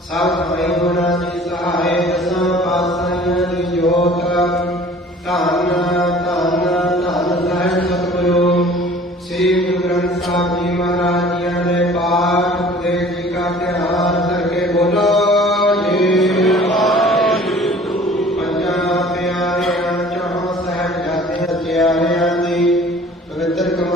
Sarva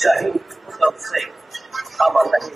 शहीद उधम सिंह अमर रहे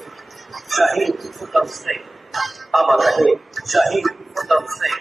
शहीद उधम सिंह अमर रहे शहीद उधम सिंह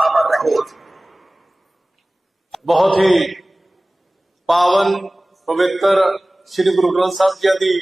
अमर रहे ਬਹੁਤ ਹੀ ਪਾਵਨ ਪਵਿੱਤਰ ਸ੍ਰੀ ਗੁਰੂ ਗ੍ਰੰਥ ਸਾਹਿਬ ਜੀ ਦੀ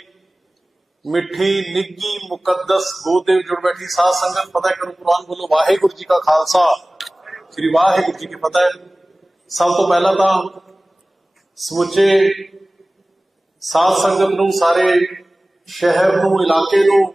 ਮਿੱਠੀ ਨਿੱਗੀ ਮੁਕੱਦਸ ਗੋਦ ਦੇ ਵਿੱਚ ਜੁੜ ਬੈਠੀ ਸਾਧ ਸੰਗਤ ਪਤਾ ਕਰੋ ਕੁਰਾਨ ਬੋਲੋ ਵਾਹਿਗੁਰੂ ਜੀ ਕਾ ਖਾਲਸਾ ਸ੍ਰੀ ਵਾਹਿਗੁਰੂ ਜੀ ਕੀ ਫਤਿਹ ਸਭ ਤੋਂ ਪਹਿਲਾਂ ਤਾਂ ਸਮੁੱਚੇ ਸਾਧ ਸੰਗਤ ਨੂੰ, ਸਾਰੇ ਸ਼ਹਿਰ ਨੂੰ, ਇਲਾਕੇ ਨੂੰ,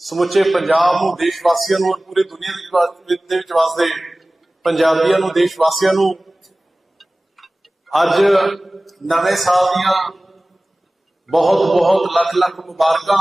ਸਮੁੱਚੇ ਪੰਜਾਬ ਨੂੰ ਦੇਸ਼ ਵਾਸੀਆਂ ਨੂੰ, ਪੂਰੀ ਦੁਨੀਆ ਦੇ ਵਿੱਚ ਵਸਦੇ ਪੰਜਾਬੀਆਂ ਨੂੰ ਦੇਸ਼ ਵਾਸੀਆਂ ਨੂੰ, ਅੱਜ ਨਵੇਂ ਸਾਲ ਦੀਆਂ ਬਹੁਤ ਬਹੁਤ ਲੱਖ ਲੱਖ ਮੁਬਾਰਕਾਂ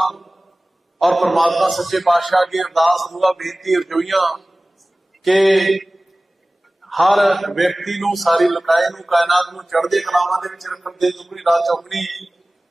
ਔਰ ਪ੍ਰਮਾਤਮਾ ਸੱਚੇ ਪਾਤਸ਼ਾਹ ਅੱਗੇ ਅਰਦਾਸ, ਦੁਆ, ਬੇਨਤੀ ਅਰਜ਼ੋਈਆਂ ਕਿ ਹਰ ਵਿਅਕਤੀ ਨੂੰ, ਸਾਰੀ ਲੁਕਾਏ ਨੂੰ, ਕਾਇਨਾਤ ਨੂੰ, ਚੜ੍ਹਦੇ ਕਲਾਵਾਂ ਦੇ ਵਿੱਚ ਰੱਖਣ ਦੇ ਦੁਗਣੀ ਰਾਤ ਚੌਕਣੀ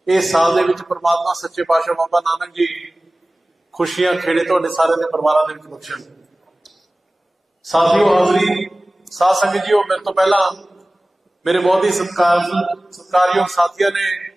ਇਸ ਸਾਲ ਦੇ ਵਿੱਚ ਪ੍ਰਮਾਤਮਾ, ਸੱਚੇ ਪਾਤਸ਼ਾਹ ਬਾਬਾ ਨਾਨਕ ਜੀ ਖੁਸ਼ੀਆਂ ਖੇੜੇ ਤੁਹਾਡੇ ਸਾਰਿਆਂ ਦੇ ਪਰਿਵਾਰਾਂ ਦੇ ਵਿੱਚ ਬਖਸ਼ਣ। ਸਾਥੀਓ, ਹਾਜ਼ਰੀ, ਸਾਧ ਸੰਗਤ ਜੀਓ, ਮੇਰੇ ਤੋਂ ਪਹਿਲਾਂ ਮੇਰੇ ਬਹੁਤ ਹੀ ਸਤਿਕਾਰ, ਸਤਿਕਾਰਯੋਗ ਸਾਥੀਆਂ ਨੇ,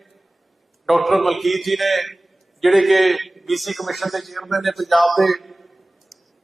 ਡਾਕਟਰ ਮਲਕੀਤ ਜੀ ਨੇ, ਜਿਹੜੇ ਕਿ ਬੀਸੀ ਕਮਿਸ਼ਨ ਦੇ ਚੇਅਰਮੈਨ ਨੇ, ਪੰਜਾਬ ਦੇ,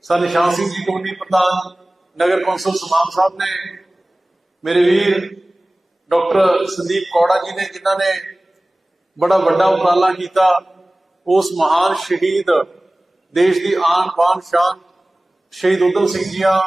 ਸਰ ਨਿਸ਼ਾਨ ਸਿੰਘ ਜੀ ਕਮੇਟੀ ਪ੍ਰਧਾਨ ਨਗਰ ਕੌਂਸਲ ਸਮਾਮ ਸਾਹਿਬ ਨੇ, ਮੇਰੇ ਵੀਰ ਡਾਕਟਰ ਸੰਦੀਪ ਕੌੜਾ ਜੀ ਨੇ, ਜਿਨ੍ਹਾਂ ਨੇ ਬੜਾ ਵੱਡਾ ਉਪਰਾਲਾ ਕੀਤਾ, ਉਸ ਮਹਾਨ ਸ਼ਹੀਦ ਦੇਸ਼ ਦੀ ਆਨ ਬਾਨ ਸ਼ਾਨ ਸ਼ਹੀਦ ਉਦਮ ਸਿੰਘ ਜੀਆਂ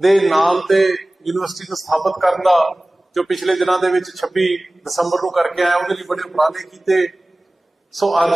ਦੇ ਨਾਮ ਤੇ ਯੂਨੀਵਰਸਿਟੀ ਨੂੰ ਸਥਾਪਿਤ ਕਰਨ ਦਾ, ਜੋ ਪਿਛਲੇ ਦਿਨਾਂ ਦੇ ਵਿੱਚ 26 ਦਸੰਬਰ ਨੂੰ ਕਰਕੇ ਆਇਆ, ਉਹਦੇ ਲਈ ਬੜੇ ਉਪਰਾਲੇ ਕੀਤੇ। ਸੋ ਅੱਜ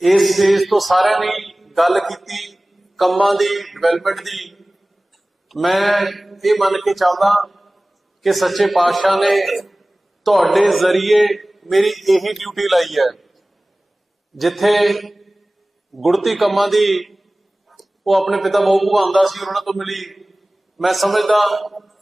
ਇਸ ਸਟੇਜ ਤੋਂ ਸਾਰਿਆਂ ਨੇ ਗੱਲ ਕੀਤੀ ਕੰਮਾਂ ਦੀ ਡਿਵੈਲਪਮੈਂਟ ਦੀ, ਮੈਂ ਇਹ ਮੰਨ ਕੇ ਚੱਲਦਾ ਕਿ ਸੱਚੇ ਪਾਤਸ਼ਾਹ ਨੇ ਤੁਹਾਡੇ ਜ਼ਰੀਏ ਮੇਰੀ ਇਹੀ ਡਿਊਟੀ ਲਾਈ ਹੈ, ਜਿੱਥੇ ਗੁੜਤੀ ਕੰਮਾਂ ਦੀ ਉਹ ਆਪਣੇ ਪਿਤਾ ਬਾਬੂ ਭਗਵਾਨਦਾ ਸੀ, ਉਹਨਾਂ ਤੋਂ ਮਿਲੀ। ਮੈਂ ਸਮਝਦਾ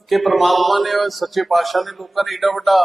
ਕਿ ਪ੍ਰਮਾਤਮਾ ਨੇ ਸੱਚੇ ਪਾਤਸ਼ਾਹ ਨੇ ਲੋਕਾਂ ਨੇ ਏਡਾ ਵੱਡਾ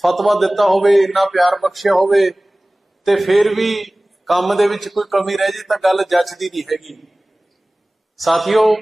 ਫਤਵਾ ਦਿੱਤਾ ਹੋਵੇ, ਇੰਨਾ ਪਿਆਰ ਬਖਸ਼ਿਆ ਹੋਵੇ, ਤੇ ਫਿਰ ਵੀ ਕੰਮ ਦੇ ਵਿੱਚ ਕੋਈ ਕਮੀ ਰਹਿ ਜੇ ਤਾਂ ਗੱਲ ਜੱਜਦੀ ਨਹੀਂ ਹੈਗੀ। ਸਾਥੀਓ,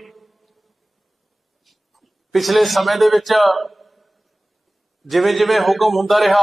ਪਿਛਲੇ ਸਮੇਂ ਦੇ ਵਿੱਚ ਜਿਵੇਂ ਜਿਵੇਂ ਹੁਕਮ ਹੁੰਦਾ ਰਿਹਾ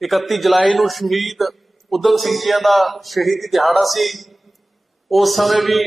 31 ਜੁਲਾਈ ਨੂੰ ਸ਼ਹੀਦ ਉਦਮ ਸਿੰਘ ਜੀ ਦਾ ਸ਼ਹੀਦੀ ਦਿਹਾੜਾ ਸੀ, ਉਸ ਸਮੇਂ ਵੀ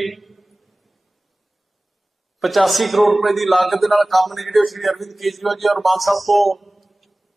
85 ਕਰੋੜ ਰੁਪਏ ਦੀ ਲਾਗਤ ਦੇ ਨਾਲ ਕੰਮ ਨੇ ਜਿਹੜੇ ਉਹ ਸ਼੍ਰੀ ਅਰਵਿੰਦ ਕੇਜਰੀਵਾਲ ਜੀ ਔਰ ਮਾਨ ਸਾਹਿਬ ਤੋਂ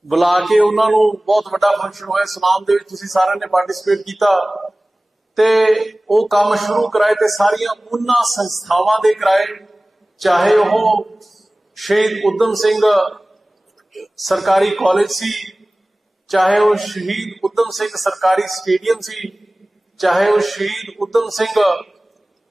ਬੁਲਾ ਕੇ ਉਹਨਾਂ ਨੂੰ ਬਹੁਤ ਵੱਡਾ ਫੰਕਸ਼ਨ ਹੋਇਆ। ਸੁਨਾਮ ਦੇ ਵਿੱਚ ਤੁਸੀਂ ਸਾਰਿਆਂ ਨੇ ਪਾਰਟਿਸਿਪੇਟ ਕੀਤਾ। ਤੇ ਉਹ ਕੰਮ ਸ਼ੁਰੂ ਕਰਾਏ ਤੇ ਸਾਰੀਆਂ ਉਹਨਾਂ ਸੰਸਥਾਵਾਂ ਦੇ ਕਰਾਏ, ਚਾਹੇ ਉਹ ਸ਼ਹੀਦ ਉਦਮ ਸਿੰਘ ਸਰਕਾਰੀ ਕਾਲਜ ਸੀ, ਚਾਹੇ ਉਹ ਸ਼ਹੀਦ ਉਦਮ ਸਿੰਘ ਸਰਕਾਰੀ ਸਟੇਡੀਅਮ ਸੀ, ਚਾਹੇ ਉਹ ਸ਼ਹੀਦ ਉਦਮ ਸਿੰਘ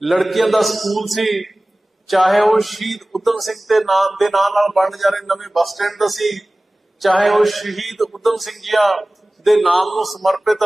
ਲੜਕੀਆਂ ਦਾ ਸਕੂਲ ਸੀ, ਚਾਹੇ ਉਹ ਸ਼ਹੀਦ ਉਦਮ ਸਿੰਘ ਦੇ ਨਾਮ ਦੇ ਨਾਂ ਨਾਲ ਬਣ ਜਾ ਰਹੇ ਨਵੇਂ ਬੱਸ ਸਟੈਂਡ ਦਾ ਸੀ, ਚਾਹੇ ਉਹ ਸ਼ਹੀਦ ਉਦਮ ਸਿੰਘ ਜੀਆ ਦੇ ਨਾਮ ਨੂੰ ਸਮਰਪਿਤ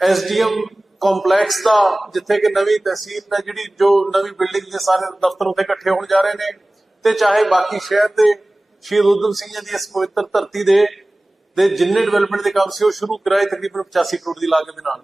ਐਸਡੀਐਮ ਕੰਪਲੈਕਸ ਦਾ ਜਿੱਥੇ ਕਿ ਨਵੀਂ ਤਹਿਸੀਲ ਹੈ ਜਿਹੜੀ, ਜੋ ਨਵੀਂ ਬਿਲਡਿੰਗ ਦੇ ਸਾਰੇ ਦਫ਼ਤਰ ਉੱਥੇ ਇਕੱਠੇ ਹੋਣ ਜਾ ਰਹੇ ਨੇ। ਤੇ ਚਾਹੇ ਬਾਕੀ ਸ਼ਹਿਰ ਦੇ ਸ਼ਹੀਦ ਉਦਮ ਸਿੰਘ ਜੀ ਦੀ ਇਸ ਪਵਿੱਤਰ ਧਰਤੀ ਦੇ ਦੇ ਜਿੰਨੇ ਡਿਵੈਲਪਮੈਂਟ ਦੇ ਕੰਮ ਸੀ, ਉਹ ਸ਼ੁਰੂ ਕਰਾਏ ਤਕਰੀਬਨ 85 ਕਰੋੜ ਦੀ ਲਾਗਤ ਦੇ ਨਾਲ।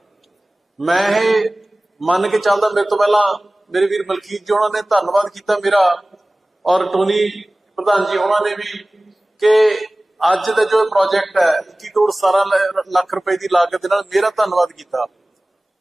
ਮੈਂ ਇਹ ਮੰਨ ਕੇ ਚੱਲਦਾ, ਮੇਰੇ ਤੋਂ ਪਹਿਲਾਂ ਮੇਰੇ ਵੀਰ ਮਲਕੀਤ ਜੀ ਉਹਨਾਂ ਨੇ ਧੰਨਵਾਦ ਕੀਤਾ ਮੇਰਾ, ਔਰ ਟੋਨੀ ਪ੍ਰਧਾਨ ਜੀ ਉਹਨਾਂ ਨੇ ਵੀ ਕਿ ਅੱਜ ਦਾ ਜੋ ਪ੍ਰੋਜੈਕਟ ਹੈ 21 ਕਰੋੜ 17 ਲੱਖ ਰੁਪਏ ਦੀ ਲਾਗਤ ਦੇ ਨਾਲ ਮੇਰਾ ਧੰਨਵਾਦ ਕੀਤਾ।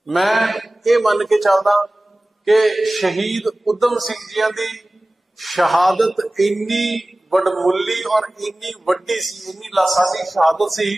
ਮੈਂ ਇਹ ਮੰਨ ਕੇ ਚੱਲਦਾ ਕਿ ਸ਼ਹੀਦ ਉਦਮ ਸਿੰਘ ਜੀਆਂ ਦੀ ਸ਼ਹਾਦਤ ਇੰਨੀ ਵੱਡਮੁੱਲੀ ਔਰ ਇੰਨੀ ਵੱਡੀ ਸੀ, ਇੰਨੀ ਲਾਸਾਨੀ ਸ਼ਹਾਦਤ ਸੀ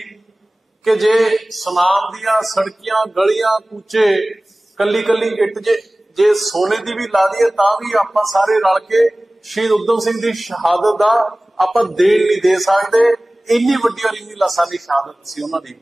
ਕਿ ਜੇ ਸੁਨਾਮ ਦੀਆਂ ਸੜਕੀਆਂ, ਗਲੀਆਂ, ਕੂਚੇ ਕੱਲੀ ਕੱਲੀ ਇੱਟ ਜੇ ਜੇ ਸੋਨੇ ਦੀ ਵੀ ਲਾ ਦਈਏ ਤਾਂ ਵੀ ਆਪਾਂ ਸਾਰੇ ਰਲ ਕੇ ਸ਼ਹੀਦ ਉਦਮ ਸਿੰਘ ਦੀ ਸ਼ਹਾਦਤ ਦਾ ਆਪਾਂ ਦੇਣ ਨਹੀਂ ਦੇ ਸਕਦੇ। ਇੰਨੀ ਵੱਡੀ ਔਰ ਇੰਨੀ ਲਾਸਾਨੀ ਸ਼ਹਾਦਤ ਸੀ ਉਹਨਾਂ ਦੀ।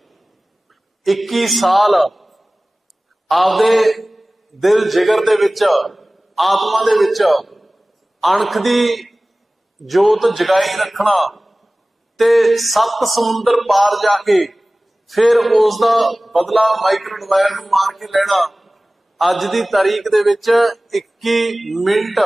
21 ਸਾਲ ਆਪਦੇ ਦਿਲ ਜਿਗਰ ਦੇ ਵਿੱਚ, ਆਤਮਾ ਦੇ ਵਿੱਚ ਅਣਖ ਦੀ ਜੋਤ ਜਗਾਈ ਰੱਖਣਾ ਤੇ ਸੱਤ ਸਮੁੰਦਰ ਪਾਰ ਜਾ ਕੇ ਫਿਰ ਉਸ ਦਾ ਬਦਲਾ ਮਾਈਕਰੋ ਨੂੰ ਮਾਰ ਕੇ ਲੈਣਾ। ਅੱਜ ਦੀ ਤਾਰੀਖ ਦੇ ਵਿੱਚ 21 ਮਿੰਟ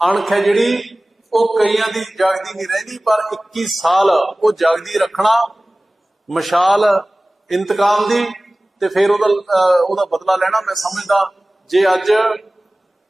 ਅਣਖ ਹੈ ਜਿਹੜੀ, ਉਹ ਕਈਆਂ ਦੀ ਜਾਗਦੀ ਨਹੀਂ ਰਹਿੰਦੀ, ਪਰ 21 ਸਾਲ ਉਹ ਜਾਗਦੀ ਰੱਖਣਾ, ਮਸ਼ਾਲ, ਇੰਤਕਾਮ ਦੀ ਤੇ ਫਿਰ ਉਹਦਾ ਅਹ, ਉਹਦਾ ਬਦਲਾ ਲੈਣਾ। ਮੈਂ ਸਮਝਦਾ ਜੇ ਅੱਜ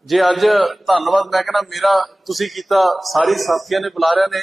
ਜੇ ਅੱਜ ਧੰਨਵਾਦ ਮੈਂ ਕਹਿੰਦਾ ਮੇਰਾ ਤੁਸੀਂ ਕੀਤਾ ਸਾਰੀ ਸਾਥੀਆਂ ਨੇ ਬੁਲਾਰਿਆਂ ਨੇ।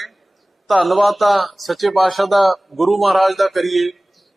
ਧੰਨਵਾਦ ਤਾਂ ਸੱਚੇ ਪਾਤਸ਼ਾਹ ਦਾ ਗੁਰੂ ਮਹਾਰਾਜ ਦਾ ਕਰੀਏ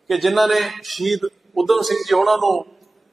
ਕਿ ਜਿਨ੍ਹਾਂ ਨੇ ਸ਼ਹੀਦ ਉਦਮ ਸਿੰਘ ਜੀ ਉਹਨਾਂ ਨੂੰ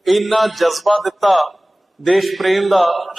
ਇੰਨਾ ਜਜ਼ਬਾ ਦਿੱਤਾ ਦੇਸ਼ ਪ੍ਰੇਮ ਦਾ।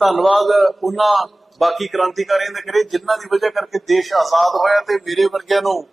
ਧੰਨਵਾਦ ਉਹਨਾਂ ਬਾਕੀ ਕ੍ਰਾਂਤੀਕਾਰੀਆਂ ਦੇ ਕਰੇ ਜਿਨ੍ਹਾਂ ਦੀ ਵਜ੍ਹਾ ਕਰਕੇ ਦੇਸ਼ ਆਜ਼ਾਦ ਹੋਇਆ ਤੇ ਮੇਰੇ ਵਰਗਿਆਂ ਨੂੰ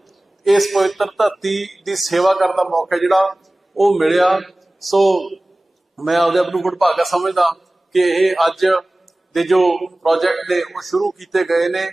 ਇਸ ਪਵਿੱਤਰ ਧਰਤੀ ਦੀ ਸੇਵਾ ਕਰਨ ਦਾ ਮੌਕਾ ਜਿਹੜਾ ਉਹ ਮਿਲਿਆ। ਸੋ ਮੈਂ ਆਪਦੇ ਆਪ ਨੂੰ ਗੁੜਭਾਗਾ ਸਮਝਦਾ ਕਿ ਇਹ ਅੱਜ ਦੇ ਜੋ ਪ੍ਰੋਜੈਕਟ ਨੇ, ਉਹ ਸ਼ੁਰੂ ਕੀਤੇ ਗਏ ਨੇ।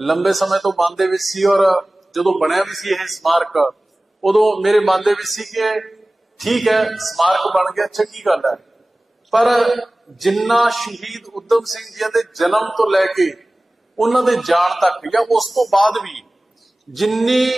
ਲੰਬੇ ਸਮੇਂ ਤੋਂ ਮਨ ਦੇ ਵਿੱਚ ਸੀ ਔਰ ਜਦੋਂ ਬਣਿਆ ਵੀ ਸੀ ਇਹ ਸਮਾਰਕ, ਉਦੋਂ ਮੇਰੇ ਮਨ ਦੇ ਵਿੱਚ ਸੀ ਕਿ ਠੀਕ ਹੈ, ਸਮਾਰਕ ਬਣ ਗਿਆ ਚੰਗੀ ਗੱਲ ਹੈ? ਪਰ ਜਿੰਨਾ ਸ਼ਹੀਦ ਉਦਮ ਸਿੰਘ ਜੀ ਦੇ ਜਨਮ ਤੋਂ ਲੈ ਕੇ ਉਹਨਾਂ ਦੇ ਜਾਣ ਤੱਕ ਜਾਂ ਉਸ ਤੋਂ ਬਾਅਦ ਵੀ ਜਿੰਨੀ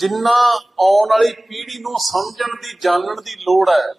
ਜਿੰਨਾ ਆਉਣ ਵਾਲੀ ਪੀੜ੍ਹੀ ਨੂੰ ਸਮਝਣ ਦੀ, ਜਾਣਨ ਦੀ ਲੋੜ ਹੈ,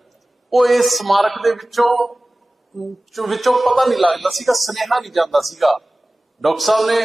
ਉਹ ਇਸ ਸਮਾਰਕ ਦੇ ਵਿੱਚੋਂ ਵਿੱਚੋਂ ਪਤਾ ਨਹੀਂ ਲੱਗਦਾ ਸੀਗਾ, ਸੁਨੇਹਾ ਨਹੀਂ ਜਾਂਦਾ ਸੀਗਾ। ਡਾਕਟਰ ਸਾਹਿਬ ਨੇ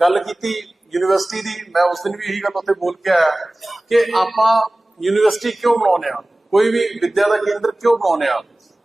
ਗੱਲ ਕੀਤੀ ਯੂਨੀਵਰਸਿਟੀ ਦੀ, ਮੈਂ ਉਸ ਦਿਨ ਵੀ ਇਹੀ ਗੱਲ ਉੱਥੇ ਬੋਲ ਕੇ ਆਇਆ ਕਿ ਆਪਾਂ ਯੂਨੀਵਰਸਿਟੀ ਕਿਉਂ ਬਣਾਉਂਦੇ ਆ ਕੋਈ ਵੀ ਵਿੱਦਿਆ ਦਾ ਕੇਂਦਰ ਕਿਉਂ ਬਣਾਉਂਦੇ ਆ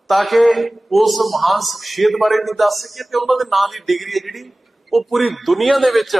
ਤਾਂ ਕਿ ਉਸ ਮਹਾਨ ਸ਼ਖਸੀਅਤ ਬਾਰੇ ਵੀ ਦੱਸ ਸਕੀਏ ਤੇ ਉਹਨਾਂ ਦੇ ਨਾਂ ਦੀ ਡਿਗਰੀ ਹੈ ਜਿਹੜੀ, ਉਹ ਪੂਰੀ ਦੁਨੀਆ ਦੇ ਵਿੱਚ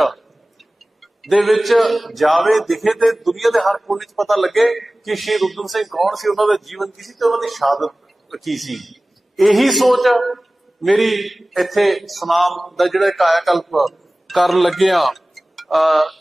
ਦੇ ਵਿੱਚ ਜਾਵੇ, ਦਿਖੇ ਤੇ ਦੁਨੀਆ ਦੇ ਹਰ ਕੋਨੇ 'ਚ ਪਤਾ ਲੱਗੇ ਕਿ ਸ਼ਹੀਦ ਉਦਮ ਸਿੰਘ ਕੌਣ ਸੀ, ਉਹਨਾਂ ਦਾ ਜੀਵਨ ਕੀ ਸੀ ਤੇ ਉਹਨਾਂ ਦੀ ਸ਼ਹਾਦਤ ਕੀ ਸੀ। ਇਹੀ ਸੋਚ ਮੇਰੀ ਇੱਥੇ ਸੁਨਾਮ ਦਾ ਜਿਹੜਾ ਕਾਇਆਕਲਪ ਕਰਨ ਲੱਗਿਆ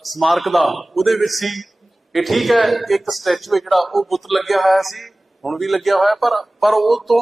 ਸਮਾਰਕ ਦਾ, ਉਹਦੇ ਵਿੱਚ ਸੀ। ਇਹ ਠੀਕ ਹੈ ਇੱਕ ਸਟੈਚੂ ਹੈ ਜਿਹੜਾ, ਉਹ ਬੁੱਤ ਲੱਗਿਆ ਹੋਇਆ ਸੀ, ਹੁਣ ਵੀ ਲੱਗਿਆ ਹੋਇਆ, ਪਰ ਪਰ ਉਹ ਤੋਂ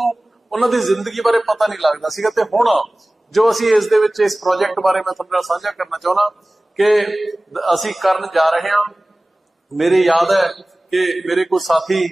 ਉਹਨਾਂ ਦੀ ਜ਼ਿੰਦਗੀ ਬਾਰੇ ਪਤਾ ਨਹੀਂ ਲੱਗਦਾ ਸੀਗਾ ਤੇ ਹੁਣ ਜੋ ਅਸੀਂ ਇਸ ਦੇ ਵਿੱਚ, ਇਸ ਪ੍ਰੋਜੈਕਟ ਬਾਰੇ ਮੈਂ ਤੁਹਾਡੇ ਨਾਲ ਸਾਂਝਾ ਕਰਨਾ ਚਾਹੁੰਦਾ ਕਿ ਅਸੀਂ ਕਰਨ ਜਾ ਰਹੇ ਹਾਂ। ਮੇਰੇ ਯਾਦ ਹੈ ਕਿ ਮੇਰੇ ਕੋਈ ਸਾਥੀ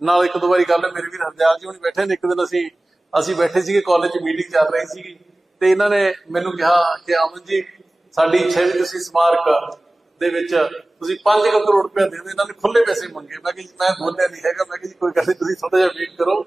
ਨਾਲ ਇੱਕ ਦੋ ਵਾਰੀ ਗੱਲ ਮੇਰੇ ਵੀ ਹਰਦਿਆਲ ਜੀ ਹੁਣੀ ਬੈਠੇ ਨੇ, ਇੱਕ ਦਿਨ ਅਸੀਂ ਅਸੀਂ ਬੈਠੇ ਸੀਗੇ ਕਾਲਜ 'ਚ ਮੀਟਿੰਗ ਚੱਲ ਰਹੀ ਸੀਗੀ। ਤੇ ਇਹਨਾਂ ਨੇ ਮੈਨੂੰ ਕਿਹਾ ਕਿ ਅਮਨ ਜੀ, ਸਾਡੀ ਇੱਛਾ ਵੀ ਤੁਸੀਂ ਸਮਾਰਕ ਦੇ ਵਿੱਚ ਤੁਸੀਂ 5 ਕਰੋੜ ਰੁਪਏ ਦੇ ਦਿਓ, ਇਹਨਾਂ ਨੇ ਖੁੱਲੇ ਪੈਸੇ ਮੰਗੇ। ਮੈਂ ਕਿ ਮੈਂ ਬੋਲਿਆ ਨਹੀਂ ਹੈਗਾ, ਮੈਂ ਕਿ ਜੀ, ਕੋਈ ਗੱਲ ਨਹੀਂ, ਤੁਸੀਂ ਥੋੜਾ ਜਿਹਾ ਵੇਟ ਕਰੋ।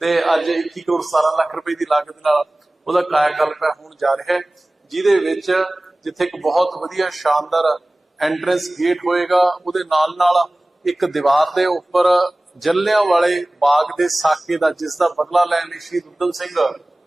ਤੇ ਅੱਜ 21 ਕਰੋੜ 17 ਲੱਖ ਰੁਪਏ ਦੀ ਲਾਗਤ ਨਾਲ ਉਹਦਾ ਕਾਇਆਕਲਪ ਹੈ, ਹੋਣ ਜਾ ਰਿਹਾ ਹੈ, ਜਿਹਦੇ ਵਿੱਚ ਜਿੱਥੇ ਇੱਕ ਬਹੁਤ ਵਧੀਆ ਸ਼ਾਨਦਾਰ ਐਂਟਰੈਂਸ ਗੇਟ ਹੋਏਗਾ, ਉਹਦੇ ਨਾਲ ਨਾਲ ਇੱਕ ਦੀਵਾਰ ਦੇ ਉੱਪਰ ਜੱਲਿਆਂ ਵਾਲੇ ਬਾਗ ਦੇ ਸਾਕੇ ਦਾ, ਜਿਸ ਦਾ ਬਦਲਾ ਲੈਣ ਲਈ ਸ਼ਹੀਦ ਉਦਮ ਸਿੰਘ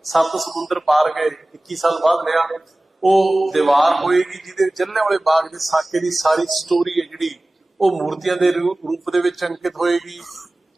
ਸੱਤ ਸਮੁੰਦਰ ਪਾਰ ਗਏ 21 ਸਾਲ ਬਾਅਦ ਲਿਆ ਉਹ ਦੀਵਾਰ ਹੋਏਗੀ ਜਿਹਦੇ ਵਿੱਚ ਜੱਲਿਆਂ ਵਾਲੇ ਬਾਗ ਦੇ ਸਾਕੇ ਦੀ ਸਾਰੀ ਸਟੋਰੀ ਹੈ ਜਿਹੜੀ, ਉਹ ਮੂਰਤੀਆਂ ਦੇ ਰੂਪ ਦੇ ਵਿੱਚ ਅੰਕਿਤ ਹੋਏਗੀ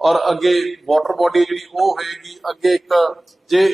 ਔਰ ਅੱਗੇ ਵਾਟਰ ਬੋਡੀ ਜਿਹੜੀ, ਉਹ ਹੋਏਗੀ। ਅੱਗੇ ਇੱਕ, ਜੇ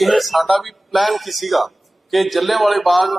ਇਹ ਸਾਡਾ ਵੀ ਪਲਾਨ ਕੀ ਸੀਗਾ ਕਿ ਜੱਲਿਆਂਵਾਲੇ ਬਾਗ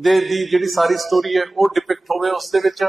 ਦੇ ਦੀ ਜਿਹੜੀ ਸਾਰੀ ਸਟੋਰੀ ਹੈ ਉਹ ਡਿਪਿਕਟ ਹੋਵੇ ਉਸ ਦੇ ਵਿੱਚ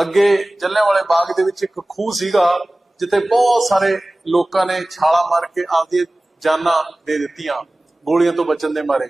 ਅੱਗੇ ਜੱਲਿਆਂਵਾਲੇ ਬਾਗ ਦੇ ਵਿੱਚ ਇੱਕ ਖੂਹ ਸੀਗਾ ਜਿੱਥੇ ਬਹੁਤ ਸਾਰੇ ਲੋਕਾਂ ਨੇ ਛਾਲਾ ਮਾਰ ਕੇ ਆਪਦੀ ਜਾਨਾਂ ਦੇ ਦਿੱਤੀਆਂ ਗੋਲੀਆਂ ਤੋਂ ਬਚਣ ਦੇ ਮਾਰੇ।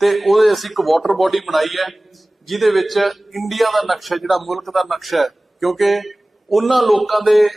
ਤੇ ਉਹਦੇ ਅਸੀਂ ਇੱਕ ਵਾਟਰ ਬੋਡੀ ਬਣਾਈ ਹੈ ਜਿਹਦੇ ਵਿੱਚ ਇੰਡੀਆ ਦਾ ਨਕਸ਼ਾ ਜਿਹੜਾ ਮੁਲਕ ਦਾ ਨਕਸ਼ਾ ਹੈ ਕਿਉਂਕਿ ਉਹਨਾਂ ਲੋਕਾਂ ਦੇ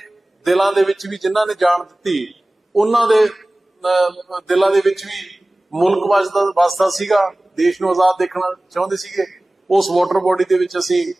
ਦਿਲਾਂ ਦੇ ਵਿੱਚ ਵੀ ਜਿਨ੍ਹਾਂ ਨੇ ਜਾਨ ਦਿੱਤੀ ਉਹਨਾਂ ਦੇ ਅਹ, ਦਿਲਾਂ ਦੇ ਵਿੱਚ ਵੀ ਮੁਲਕ ਵਸਦਾ ਵਸਦਾ ਸੀਗਾ ਦੇਸ਼ ਨੂੰ ਆਜ਼ਾਦ ਦੇਖਣਾ ਚਾਹੁੰਦੇ ਸੀਗੇ। ਉਸ ਵਾਟਰ ਬੋਡੀ ਦੇ ਵਿੱਚ ਅਸੀਂ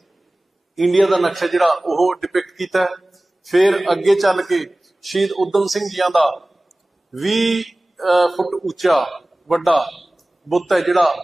ਇੰਡੀਆ ਦਾ ਨਕਸ਼ਾ ਜਿਹੜਾ ਉਹ ਡਿਪਿਕਟ ਕੀਤਾ ਫਿਰ ਅੱਗੇ ਚੱਲ ਕੇ ਸ਼ਹੀਦ ਉਦਮ ਸਿੰਘ ਜੀਆਂ ਦਾ 20 ਫੁੱਟ ਉੱਚਾ ਵੱਡਾ ਬੁੱਤ ਹੈ ਜਿਹੜਾ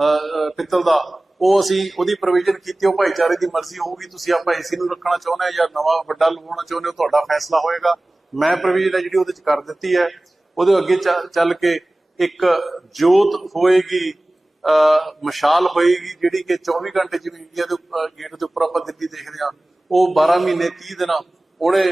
ਅਹ, ਪਿੱਤਲ ਦਾ ਉਹ ਅਸੀਂ ਉਹਦੀ ਪ੍ਰੋਵੀਜ਼ਨ ਕੀਤੀ ਉਹ ਭਾਈਚਾਰੇ ਦੀ ਮਰਜ਼ੀ ਹੋਊਗੀ। ਤੁਸੀਂ ਆਪਾਂ ਏਸੀ ਨੂੰ ਰੱਖਣਾ ਚਾਹੁੰਦੇ ਹੋ ਜਾਂ ਨਵਾਂ ਵੱਡਾ ਲਵਾਉਣਾ ਚਾਹੁੰਦੇ ਹੋ ਤੁਹਾਡਾ ਫੈਸਲਾ ਹੋਏਗਾ। ਮੈਂ ਪ੍ਰੋਵੀਜ਼ਨ ਹੈ ਜਿਹੜੀ ਉਹਦੇ ਚ ਕਰ ਦਿੱਤੀ ਹੈ। ਉਹਦੇ ਅੱਗੇ ਚ- ਚੱਲ ਕੇ ਇੱਕ ਜੋਤ ਹੋਏਗੀ। ਮਸ਼ਾਲ ਹੋਏਗੀ ਜਿਹੜੀ ਕਿ 24 ਘੰਟੇ ਜਿਵੇਂ ਇੰਡੀਆ ਦੇ ਗੇਟ ਦੇ ਉੱਪਰ ਆਪਾਂ ਦਿੱਲੀ ਦੇਖਦੇ ਹਾਂ, ਉਹ 12 ਮਹੀਨੇ 30 ਦਿਨ, ਉਹਨੇ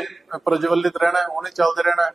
ਪ੍ਰਜਵਲਿਤ ਰਹਿਣਾ, ਉਹਨੇ ਚੱਲਦੇ ਰਹਿਣਾ ਹੈ।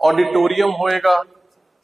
ਆਡੀਟੋਰੀਅਮ ਹੋਏਗਾ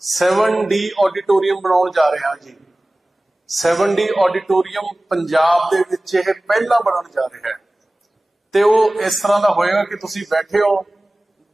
7D ਆਡੀਟੋਰੀਅਮ ਬਣਾਉਣ ਜਾ ਰਹੇ ਹਾਂ ਜੀ। 7D ਆਡੀਟੋਰੀਅਮ ਪੰਜਾਬ ਦੇ ਵਿੱਚ ਇਹ ਪਹਿਲਾ ਬਣਨ ਜਾ ਰਿਹਾ ਹੈ। ਤੇ ਉਹ ਇਸ ਤਰ੍ਹਾਂ ਦਾ ਹੋਏਗਾ ਕਿ ਤੁਸੀਂ ਬੈਠੇ ਹੋ,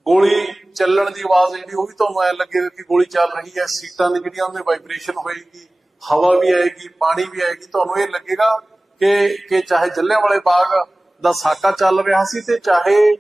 ਗੋਲੀ ਚੱਲਣ ਦੀ ਆਵਾਜ਼ ਜਿਹੜੀ, ਉਹ ਵੀ ਤੁਹਾਨੂੰ ਐ ਲੱਗੇਗਾ ਕਿ ਗੋਲੀ ਚੱਲ ਰਹੀ ਹੈ, ਸੀਟਾਂ ਦੀ ਜਿਹੜੀਆਂ, ਉਹਦੇ ਵਾਈਬ੍ਰੇਸ਼ਨ ਹੋਏਗੀ। ਹਵਾ ਵੀ ਆਏਗੀ, ਪਾਣੀ ਵੀ ਆਏਗੀ, ਤੁਹਾਨੂੰ ਇਹ ਲੱਗੇਗਾ ਕਿ ਕਿ ਚਾਹੇ ਜੱਲਿਆਂਵਾਲੇ ਬਾਗ ਦਾ ਸਾਕਾ ਚੱਲ ਰਿਹਾ ਸੀ ਤੇ ਚਾਹੇ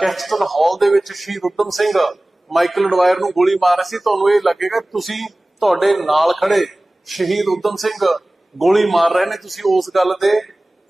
ਕੈਸਟਲ ਹਾਲ ਦੇ ਵਿੱਚ ਸ਼ਹੀਦ ਉਦਮ ਸਿੰਘ ਮਾਈਕਲ ਡਵਾਇਰ ਨੂੰ ਗੋਲੀ ਮਾਰ ਸੀ, ਤੁਹਾਨੂੰ ਇਹ ਲੱਗੇਗਾ ਤੁਸੀਂ ਤੁਹਾਡੇ ਨਾਲ ਖੜੇ ਸ਼ਹੀਦ ਉਦਮ ਸਿੰਘ ਗੋਲੀ ਮਾਰ ਰਹੇ ਨੇ, ਤੁਸੀਂ ਉਸ ਗੱਲ ਦੇ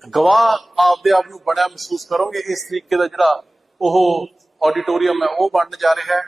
ਗਵਾਹ ਆਪਦੇ ਆਪ ਨੂੰ ਬੜਾ ਮਹਿਸੂਸ ਕਰੋਗੇ। ਇਸ ਤਰੀਕੇ ਦਾ ਜਿਹੜਾ ਉਹ ਆਡੀਟੋਰੀਅਮ ਹੈ, ਉਹ ਬਣਨ ਜਾ ਰਿਹਾ ਹੈ।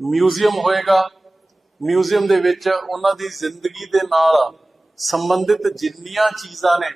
ਮਿਊਜ਼ੀਅਮ ਹੋਏਗਾ ਮਿਊਜ਼ੀਅਮ ਦੇ ਵਿੱਚ ਉਹਨਾਂ ਦੀ ਜ਼ਿੰਦਗੀ ਦੇ ਨਾਲ ਸੰਬੰਧਿਤ ਜਿੰਨੀਆਂ ਚੀਜ਼ਾਂ ਨੇ,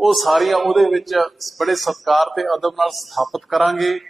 ਉਹ ਸਾਰੀਆਂ ਉਹਦੇ ਵਿੱਚ ਬੜੇ ਸਤਿਕਾਰ ਤੇ ਅਦਬ ਨਾਲ ਸਥਾਪਿਤ ਕਰਾਂਗੇ।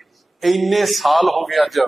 ਇੰਨੇ ਸਾਲ ਹੋ ਗਏ ਅੱਜ।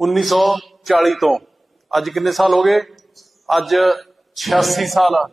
1940 ਤੋਂ। ਅੱਜ ਕਿੰਨੇ ਸਾਲ ਹੋ ਗਏ? ਅੱਜ 86 ਸਾਲ। ਆ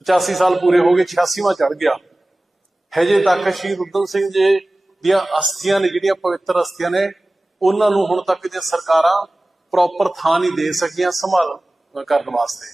85 ਸਾਲ ਪੂਰੇ ਹੋ ਗਏ 86ਵਾਂ ਚੜ ਗਿਆ। ਹਜੇ ਤੱਕ ਸ਼ਹੀਦ ਉਦਮ ਸਿੰਘ ਜੀ ਦੀਆਂ ਅਸਥੀਆਂ ਨੇ, ਜਿਹੜੀਆਂ ਪਵਿੱਤਰ ਅਸਥੀਆਂ ਨੇ, ਉਹਨਾਂ ਨੂੰ ਹੁਣ ਤੱਕ ਜੇ ਸਰਕਾਰਾਂ ਪ੍ਰੋਪਰ ਥਾਂ ਨਹੀਂ ਦੇ ਸਕੀਆਂ, ਸੰਭਾਲ ਕਰਨ ਵਾਸਤੇ।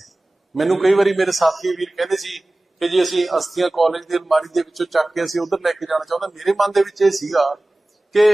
ਮੈਨੂੰ ਕਈ ਵਾਰੀ ਮੇਰੇ ਸਾਥੀ ਵੀਰ ਕਹਿੰਦੇ ਸੀ ਕਿ ਜੀ ਅਸੀਂ ਅਸਥੀਆਂ ਕਾਲਜ ਦੀ ਅਲਮਾਰੀ ਦੇ ਵਿੱਚੋਂ ਚੱਕ ਕੇ ਅਸੀਂ ਉਧਰ ਲੈ ਕੇ ਜਾਣਾ ਚਾਹੁੰਦਾ। ਮੇਰੇ ਮਨ ਦੇ ਵਿੱਚ ਇਹ ਸੀਗਾ ਕਿ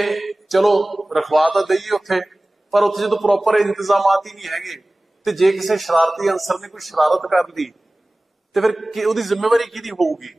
ਚਲੋ, ਰਖਵਾ ਤਾਂ ਦਈਏ ਉੱਥੇ, ਪਰ ਉੱਥੇ ਜਦੋਂ ਪ੍ਰੋਪਰ ਇੰਤਜ਼ਾਮਾਤ ਹੀ ਨਹੀਂ ਹੈਗੇ, ਤੇ ਜੇ ਕਿਸੇ ਸ਼ਰਾਰਤੀ ਅਨਸਰ ਨੇ ਕੋਈ ਸ਼ਰਾਰਤ ਕਰ ਲਈ, ਤੇ ਫਿਰ ਕੀ ਉਹਦੀ ਜ਼ਿੰਮੇਵਾਰੀ ਕਿਹਦੀ ਹੋਊਗੀ?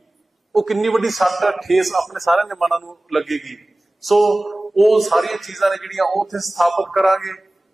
ਉਹ ਕਿੰਨੀ ਵੱਡੀ ਸੱਟ ਠੇਸ ਆਪਣੇ ਸਾਰਿਆਂ ਦੇ ਮਨਾਂ ਨੂੰ ਲੱਗੇਗੀ। ਸੋ ਉਹ ਸਾਰੀਆਂ ਚੀਜ਼ਾਂ ਨੇ ਜਿਹੜੀਆਂ ਉਹ ਉੱਥੇ ਸਥਾਪਿਤ ਕਰਾਂਗੇ।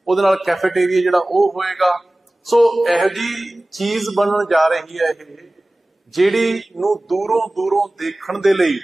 ਉਹਦੇ ਨਾਲ ਕੈਫੇਟੇਰੀਆ ਜਿਹੜਾ ਉਹ ਹੋਏਗਾ। ਸੋ ਇਹੋ ਜੀ ਚੀਜ਼ ਬਣਨ ਜਾ ਰਹੀ ਹੈ ਇਹ, ਜਿਹੜੀ ਨੂੰ ਦੂਰੋਂ ਦੂਰੋਂ ਦੇਖਣ ਦੇ ਲਈ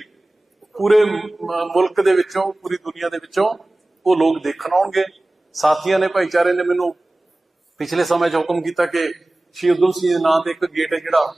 ਪੂਰੇ ਮ- ਮੁਲਕ ਦੇ ਵਿੱਚੋਂ, ਪੂਰੀ ਦੁਨੀਆ ਦੇ ਵਿੱਚੋਂ ਉਹ ਲੋਕ ਦੇਖਣ ਆਉਣਗੇ। ਸਾਥੀਆਂ ਨੇ, ਭਾਈਚਾਰੇ ਨੇ ਮੈਨੂੰ ਪਿਛਲੇ ਸਮੇਂ 'ਚ ਹੁਕਮ ਕੀਤਾ ਕਿ ਸ਼ਹੀਦ ਉਦਮ ਸਿੰਘ ਦੇ ਨਾਂ ਤੇ ਇੱਕ ਗੇਟ ਹੈ ਜਿਹੜਾ,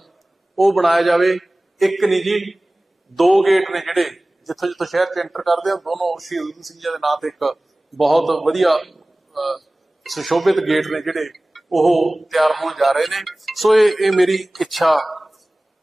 ਉਹ ਬਣਾਇਆ ਜਾਵੇ। ਇੱਕ ਨਹੀਂ ਜੀ, ਦੋ ਗੇਟ ਨੇ ਜਿਹੜੇ ਜਿੱਥੋਂ ਜਿੱਥੋਂ ਸ਼ਹਿਰ 'ਚ ਐਂਟਰ ਕਰਦੇ ਆ, ਦੋਨੋਂ ਸ਼ਹੀਦ ਉਦਮ ਸਿੰਘ ਜੀ ਦੇ ਨਾਂ ਤੇ ਇੱਕ ਬਹੁਤ ਵਧੀਆ ਸੁਸ਼ੋਭਿਤ ਗੇਟ ਨੇ ਜਿਹੜੇ ਉਹ ਤਿਆਰ ਹੋਣ ਜਾ ਰਹੇ ਨੇ। ਸੋ ਇਹ ਇਹ ਮੇਰੀ ਇੱਛਾ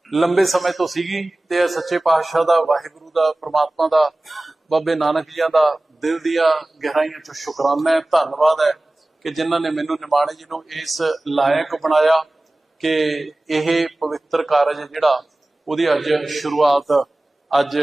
ਲੰਬੇ ਸਮੇਂ ਤੋਂ ਸੀਗੀ ਤੇ ਇਹ ਸੱਚੇ ਪਾਤਸ਼ਾਹ ਦਾ, ਵਾਹਿਗੁਰੂ ਦਾ, ਪ੍ਰਮਾਤਮਾ ਦਾ, ਬਾਬੇ ਨਾਨਕ ਜੀਆਂ ਦਾ ਦਿਲ ਦੀਆਂ ਗਹਿਰਾਈਆਂ ਚੋਂ ਸ਼ੁਕਰਾਨਾ ਹੈ, ਧੰਨਵਾਦ ਹੈ ਕਿ ਜਿਨ੍ਹਾਂ ਨੇ ਮੈਨੂੰ ਨਿਮਾਣੇ ਜੀ ਨੂੰ ਇਸ ਲਾਇਕ ਬਣਾਇਆ ਕਿ ਇਹ ਪਵਿੱਤਰ ਕਾਰਜ ਜਿਹੜਾ ਉਹਦੀ ਅੱਜ ਸ਼ੁਰੂਆਤ ਅੱਜ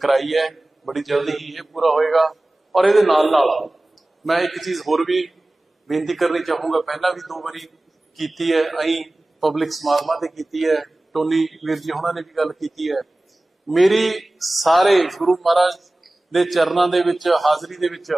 ਕਰਾਈ ਹੈ। ਬੜੀ ਜਲਦੀ ਹੀ ਇਹ ਪੂਰਾ ਹੋਏਗਾ। ਔਰ ਇਹਦੇ ਨਾਲ ਨਾਲ ਮੈਂ ਇੱਕ ਚੀਜ਼ ਹੋਰ ਵੀ ਬੇਨਤੀ ਕਰਨੀ ਚਾਹੂੰਗਾ, ਪਹਿਲਾਂ ਵੀ ਦੋ ਵਾਰੀ ਕੀਤੀ ਹੈ ਅਈ ਪਬਲਿਕ ਸਮਾਗਮਾਂ ਤੇ ਕੀਤੀ ਹੈ, ਟੋਨੀ ਵੀਰ ਜੀ ਉਹਨਾਂ ਨੇ ਵੀ ਗੱਲ ਕੀਤੀ ਹੈ। ਮੇਰੀ ਸਾਰੇ ਗੁਰੂ ਮਹਾਰਾਜ ਦੇ ਚਰਨਾਂ ਦੇ ਵਿੱਚ, ਹਾਜ਼ਰੀ ਦੇ ਵਿੱਚ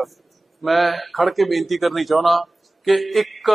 ਮੈਂ ਖੜ ਕੇ ਬੇਨਤੀ ਕਰਨੀ ਚਾਹੁੰਦਾ ਕਿ ਇੱਕ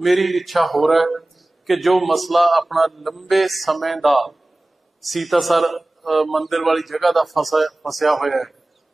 ਮੇਰੀ ਇੱਛਾ ਹੋਰ ਹੈ ਕਿ ਜੋ ਮਸਲਾ ਆਪਣਾ ਲੰਬੇ ਸਮੇਂ ਦਾ ਸੀਤਾ ਸਰ ਮੰਦਿਰ ਵਾਲੀ ਜਗ੍ਹਾ ਦਾ ਫਸਿਆ ਫਸਿਆ ਹੋਇਆ ਹੈ,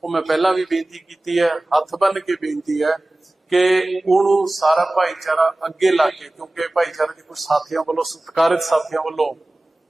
ਉਹ ਮੈਂ ਪਹਿਲਾਂ ਵੀ ਬੇਨਤੀ ਕੀਤੀ ਹੈ, ਹੱਥ ਬੰਨ ਕੇ ਬੇਨਤੀ ਹੈ ਕਿ ਉਹਨੂੰ ਸਾਰਾ ਭਾਈਚਾਰਾ ਅੱਗੇ ਲਾ ਕੇ, ਕਿਉਂਕਿ ਭਾਈਚਾਰੇ ਦੇ ਕੁਝ ਸਾਥੀਆਂ ਵੱਲੋਂ, ਸਤਿਕਾਰਿਤ ਸਾਥੀਆਂ ਵੱਲੋਂ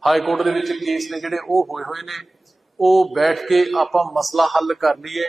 ਹਾਈ ਕੋਰਟ ਦੇ ਵਿੱਚ ਕੇਸ ਨੇ ਜਿਹੜੇ ਉਹ ਹੋਏ ਹੋਏ ਨੇ, ਉਹ ਬੈਠ ਕੇ ਆਪਾਂ ਮਸਲਾ ਹੱਲ ਕਰ ਲਈਏ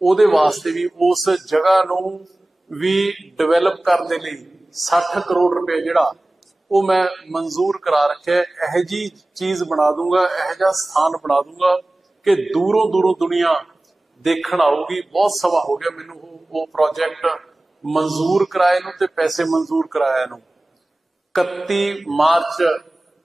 ਉਹਦੇ ਵਾਸਤੇ ਵੀ ਉਸ ਜਗ੍ਹਾ ਨੂੰ ਵੀ ਡਿਵੈਲਪ ਕਰਨ ਦੇ ਲਈ 60 ਕਰੋੜ ਰੁਪਏ ਜਿਹੜਾ ਉਹ ਮੈਂ ਮਨਜ਼ੂਰ ਕਰਾ ਰੱਖਿਆ ਹੈ। ਇਹੋ ਜੀ ਚੀਜ਼ ਬਣਾ ਦੂੰਗਾ, ਇਹੋ ਜਿਹਾ ਸਥਾਨ ਬਣਾ ਦੂੰਗਾ ਕਿ ਦੂਰੋਂ ਦੂਰੋਂ ਦੁਨੀਆ ਦੇਖਣ ਆਊਗੀ ਬਹੁਤ ਸਮਾਂ ਹੋ ਗਿਆ ਮੈਨੂੰ ਉਹ ਉਹ ਪ੍ਰੋਜੈਕਟ ਮਨਜ਼ੂਰ ਕਰਾਏ ਨੂੰ ਤੇ ਪੈਸੇ ਮਨਜ਼ੂਰ ਕਰਾਇਆ ਨੂੰ। 31 ਮਾਰਚ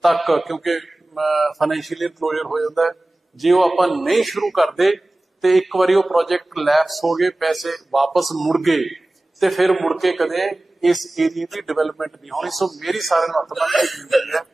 ਤੱਕ, ਕਿਉਂਕਿ ਫਾਈਨੈਂਸ਼ੀਅਲੀ ਕਲੋਜ਼ਰ ਹੋ ਜਾਂਦਾ ਹੈ। ਜੇ ਉਹ ਆਪਾਂ ਨਹੀਂ ਸ਼ੁਰੂ ਕਰਦੇ, ਤੇ ਇੱਕ ਵਾਰੀ ਉਹ ਪ੍ਰੋਜੈਕਟ ਲੈਪਸ ਹੋ ਗਏ, ਪੈਸੇ ਵਾਪਸ ਮੁੜ ਗਏ, ਤੇ ਫਿਰ ਮੁੜ ਕੇ ਕਦੇ ਇਸ ਏਰੀਆ ਦੀ ਡਿਵੈਲਪਮੈਂਟ ਨਹੀਂ ਹੋਣੀ। ਸੋ ਮੇਰੀ ਸਾਰਿਆਂ ਨੂੰ ਹੱਥ ਬੰਨ੍ਹ ਹੈ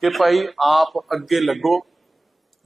ਕਿ ਭਾਈ, ਆਪ ਅੱਗੇ ਲੱਗੋ।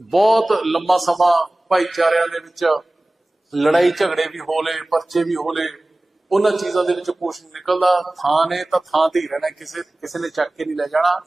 ਬਹੁਤ ਲੰਮਾ ਸਮਾਂ ਭਾਈਚਾਰਿਆਂ ਦੇ ਵਿੱਚ ਲੜਾਈ ਝਗੜੇ ਵੀ ਹੋ ਲਏ, ਪਰਚੇ ਵੀ ਹੋ ਲਏ ਉਹਨਾਂ ਚੀਜ਼ਾਂ ਦੇ ਵਿੱਚ ਕੁਛ ਨਿਕਲਦਾ, ਥਾਂ ਨੇ ਤਾਂ ਥਾਂ ਤੇ ਹੀ ਰਹਿਣਾ, ਕਿਸੇ ਕਿਸੇ ਨੇ ਚੱਕ ਕੇ ਨਹੀਂ ਲੈ ਜਾਣਾ।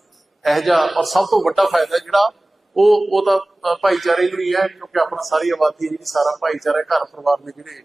ਇਹ ਜਿਹਾ ਔਰ ਸਭ ਤੋਂ ਵੱਡਾ ਫਾਇਦਾ ਜਿਹੜਾ, ਉਹ ਉਹ ਤਾਂ ਭਾਈਚਾਰੇ ਨੂੰ ਹੀ ਹੈ, ਕਿਉਂਕਿ ਆਪਣਾ ਸਾਰੀ ਆਬਾਦੀ ਜਿਹੜੀ, ਸਾਰਾ ਭਾਈਚਾਰਾ, ਘਰ ਪਰਿਵਾਰ ਨੇ ਜਿਹੜੇ,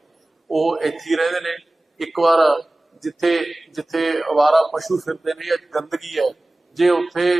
ਉਹ ਇੱਥੇ ਹੀ ਰਹਿੰਦੇ ਨੇ। ਇੱਕ ਵਾਰ ਜਿੱਥੇ ਜਿੱਥੇ ਅਵਾਰਾ ਪਸ਼ੂ ਫਿਰਦੇ ਨੇ ਜਾਂ ਗੰਦਗੀ ਹੈ, ਜੇ ਉੱਥੇ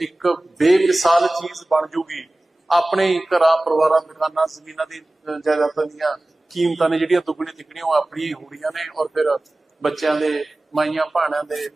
ਇੱਕ ਬੇਮਿਸਾਲ ਚੀਜ਼ ਬਣ ਜੂਗੀ, ਆਪਣੇ ਘਰਾਂ ਪਰਿਵਾਰਾਂ ਦੁਕਾਨਾਂ, ਜ਼ਮੀਨਾਂ ਦੀ ਜਾਇਦਾਦਾਂ ਦੀਆਂ ਕੀਮਤਾਂ ਨੇ ਜਿਹੜੀਆਂ ਦੁੱਗਣੀ ਤਿੱਗਣੀਆਂ ਉਹ ਆਪਣੀਆਂ ਹੀ ਹੋਣੀਆਂ ਨੇ ਔਰ ਫਿਰ ਬੱਚਿਆਂ ਦੇ, ਮਾਈਆਂ ਭਾਣਿਆਂ ਦੇ,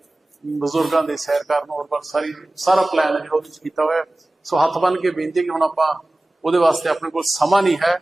ਬਜ਼ੁਰਗਾਂ ਦੇ ਸੈਰ ਕਰਨ ਔਰ ਪਰ ਸਾਰੀ, ਸਾਰਾ ਪਲਾਨ ਜਿਹੜਾ ਉਹਦੇ ਵਿੱਚ ਕੀਤਾ ਹੋਇਆ ਸੋ ਹੱਥ ਬੰਨ ਕੇ ਬੇਨਤੀ ਕਿ ਹੁਣ ਆਪਾਂ ਉਹਦੇ ਵਾਸਤੇ ਆਪਣੇ ਕੋਲ ਸਮਾਂ ਨਹੀਂ ਹੈ।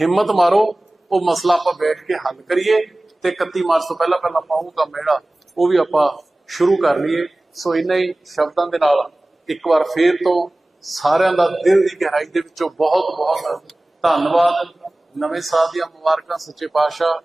ਹਿੰਮਤ ਮਾਰੋ, ਉਹ ਮਸਲਾ ਆਪਾਂ ਬੈਠ ਕੇ ਹੱਲ ਕਰੀਏ ਤੇ 31 ਮਾਰਚ ਤੋਂ ਪਹਿਲਾਂ ਪਹਿਲਾਂ ਆਪਾਂ ਉਹ ਕੰਮ ਜਿਹੜਾ, ਉਹ ਵੀ ਆਪਾਂ ਸ਼ੁਰੂ ਕਰ ਲਈਏ। ਸੋ ਇੰਨਾ ਹੀ ਸ਼ਬਦਾਂ ਦੇ ਨਾਲ ਇੱਕ ਵਾਰ ਫੇਰ ਤੋਂ ਸਾਰਿਆਂ ਦਾ ਦਿਲ ਦੀ ਗਹਿਰਾਈ ਦੇ ਵਿੱਚੋਂ ਬਹੁਤ ਬਹੁਤ ਧੰਨਵਾਦ। ਨਵੇਂ ਸਾਲ ਦੀਆਂ ਮੁਬਾਰਕਾਂ ਸੱਚੇ ਪਾਤਸ਼ਾਹ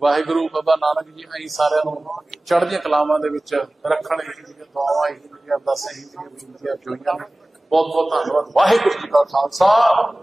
ਵਾਹਿਗੁਰੂ ਬਾਬਾ ਨਾਨਕ ਜੀ ਅਸੀਂ ਸਾਰਿਆਂ ਨੂੰ ਚੜ੍ਹਦੀਆਂ ਕਲਾਵਾਂ ਦੇ ਵਿੱਚ ਰੱਖਣ ਇਹ ਜਿਹੜੀਆਂ ਦੁਆਵਾਂ ਇਹ ਜਿਹੜੀਆਂ ਅਰਦਾਸਾਂ ਇਹ ਜਿਹੜੀਆਂ ਬੇਨਤੀਆਂ ਜੋਈਆਂ ਨੇ ਬਹੁਤ ਬਹੁਤ ਧੰਨਵਾਦ ਵਾਹਿਗੁਰੂ ਜੀ ਕਾ ਖਾਲਸਾ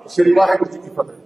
ਸ੍ਰੀ ਵਾਹਿਗੁਰੂ ਜੀ ਕੀ ਫਤਿਹ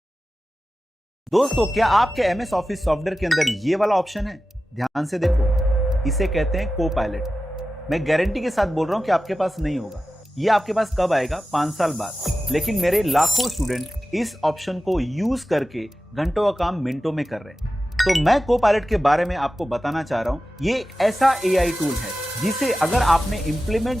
दोस्तों क्या आपके एम एस ऑफिस सॉफ्टवेयर के अंदर ये वाला ऑप्शन है ध्यान से देखो इसे कहते हैं को पायलट मैं गारंटी के साथ बोल रहा हूँ कि आपके पास नहीं होगा। ये आपके पास कब आएगा? पाँच साल बाद। लेकिन मेरे लाखों स्टूडेंट इस ऑप्शन को यूज़ करके घंटों का काम मिनटों में कर रहे हैं। तो मैं को पायलट के बारे में आपको बताना चाह रहा हूँ। ये एक ऐसा एआई टूल है जिसे अगर आपने इंप्लीमेंट